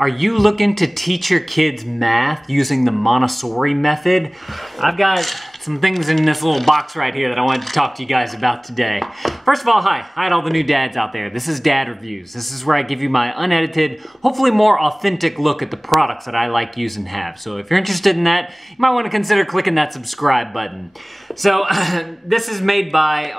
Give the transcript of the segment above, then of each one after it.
Are you looking to teach your kids math using the Montessori method? I've got some things in this little box right here that I wanted to talk to you guys about today. First of all, hi. Hi to all the new dads out there. This is Dad Reviews. This is where I give you my unedited, hopefully more authentic look at the products that I like, use, and have. So if you're interested in that, you might want to consider clicking that subscribe button. So this is made by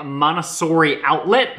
Montessori Outlet.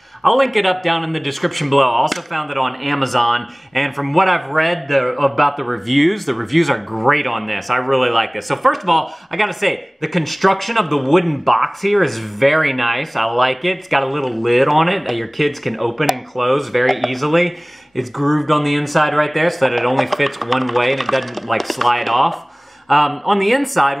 I'll link it up down in the description below. I also found it on Amazon, and from what I've read the, about the reviews, the reviews are great on this. I really like this. So first of all, I gotta say, the construction of the wooden box here is very nice. I like it. It's got a little lid on it that your kids can open and close very easily. It's grooved on the inside right there so that it only fits one way and it doesn't like slide off. Um, on the inside,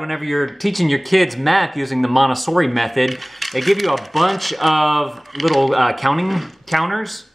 whenever you're teaching your kids math using the Montessori method, they give you a bunch of little uh, counting counters.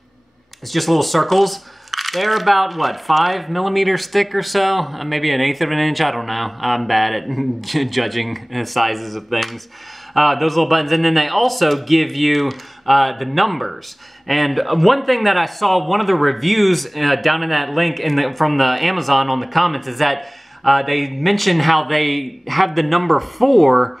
It's just little circles. They're about, what, five millimeters thick or so? Uh, maybe an eighth of an inch, I don't know. I'm bad at judging sizes of things. Uh, those little buttons. And then they also give you uh, the numbers. And one thing that I saw, one of the reviews uh, down in that link in the, from the Amazon on the comments is that uh, they mention how they have the number four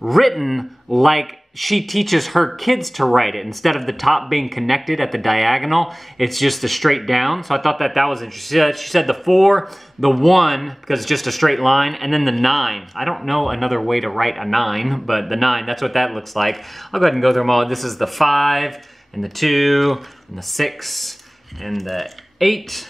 written like she teaches her kids to write it. Instead of the top being connected at the diagonal, it's just a straight down. So I thought that that was interesting. She said the four, the one, because it's just a straight line, and then the nine. I don't know another way to write a nine, but the nine, that's what that looks like. I'll go ahead and go through them all. This is the five, and the two, and the six, and the eight,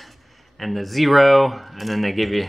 and the zero, and then they give you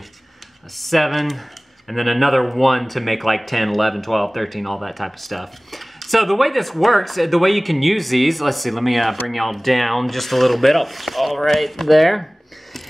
a seven, and then another one to make like 10, 11, 12, 13, all that type of stuff. So the way this works, the way you can use these, let's see, let me uh, bring y'all down just a little bit. all right there,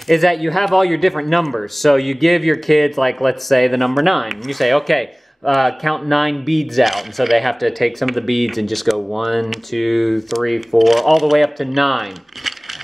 is that you have all your different numbers. So you give your kids, like, let's say the number nine. You say, okay, uh, count nine beads out. And so they have to take some of the beads and just go one, two, three, four, all the way up to nine.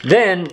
Then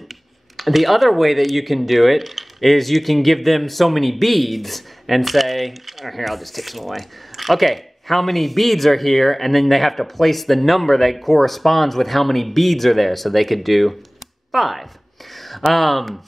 the other way that you can do it is you can give them so many beads and say, oh, here, I'll just take some away. Okay, how many beads are here? And then they have to place the number that corresponds with how many beads are there. So they could do five. Um,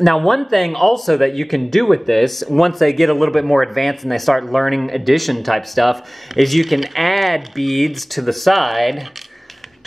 now, one thing also that you can do with this, once they get a little bit more advanced and they start learning addition type stuff, is you can add beads to the side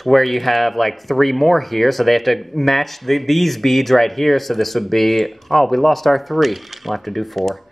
where you have like three more here. So they have to match the, these beads right here. So this would be, oh, we lost our three. We'll have to do four.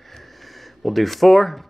We'll do four.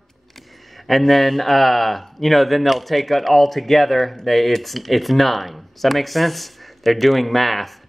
And then, uh, you know, then they'll take it all together. They, it's, it's nine. Does that make sense? They're doing math.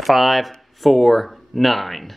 Five, four, nine.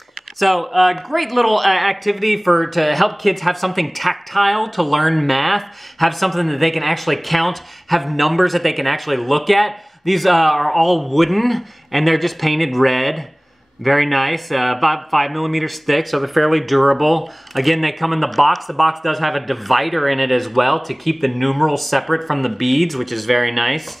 So uh, great little uh, activity for to help kids have something tactile to learn math, have something that they can actually count, have numbers that they can actually look at. These uh, are all wooden and they're just painted red. Very nice, uh, about five millimeters thick, so they're fairly durable. Again, they come in the box. The box does have a divider in it as well to keep the numerals separate from the beads, which is very nice,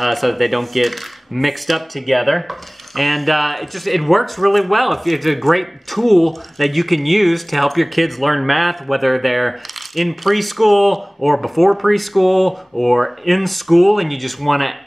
uh, so that they don't get mixed up together. And uh, it just, it works really well. It's a great tool that you can use to help your kids learn math, whether they're in preschool or before preschool or in school and you just wanna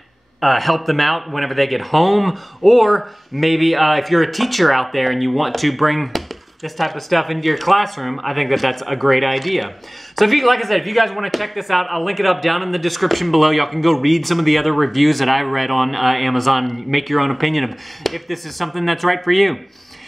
uh, help them out whenever they get home. Or maybe uh, if you're a teacher out there and you want to bring this type of stuff into your classroom, I think that that's a great idea. So if you, like I said, if you guys want to check this out, I'll link it up down in the description below. Y'all can go read some of the other reviews that I read on uh, Amazon make your own opinion of if this is something that's right for you.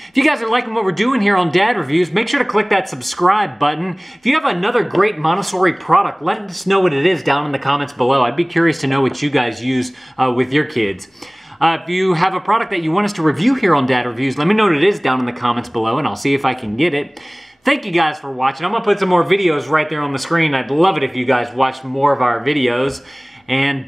If you guys are liking what we're doing here on Dad Reviews, make sure to click that subscribe button. If you have another great Montessori product, let us know what it is down in the comments below. I'd be curious to know what you guys use uh, with your kids. Uh, if you have a product that you want us to review here on Dad Reviews, let me know what it is down in the comments below and I'll see if I can get it. Thank you guys for watching. I'm gonna put some more videos right there on the screen. I'd love it if you guys watched more of our videos. And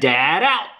Dad out!